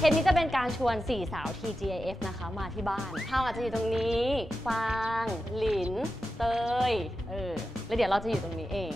เทปนี้จะเป็นการชวนสี่สาว TGIF นะคะมาที่บ้านเท่าอาจจะอยู่ตรงนี้ฟางหลิน เตย เออ แล้วเดี๋ยวเราจะอยู่ตรงนี้เอง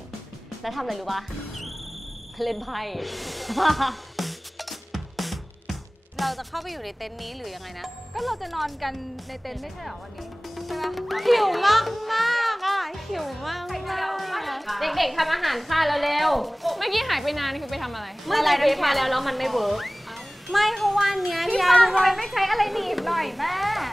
แล้วทำอะไรรู้ปะเล่นไพ่ เราจะเข้าไปอยู่ในเต็นท์นี้หรือยังไงนะ ก็เราจะนอนกันในเต็นท์ไม่ใช่เหรอวันนี้ ใช่ปะหิวมากมากอะหิวมากมากเด็กๆทำอาหารค่ะแล้วเร็ว เมื่อกี้หายไปนานคือไปทำอะไร เมื่อไรเบรกมาแล้วแล้วมันไม่เวิร์ก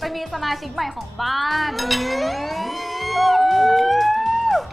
ไปมีสมาชิกใหม่ของบ้าน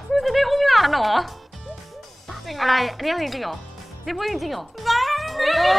นี่จะได้อุ้มหลานเหรออะไร อันนี้เอาจริงๆเหรอ นี่พูดจริงๆเหรอไม่ตัว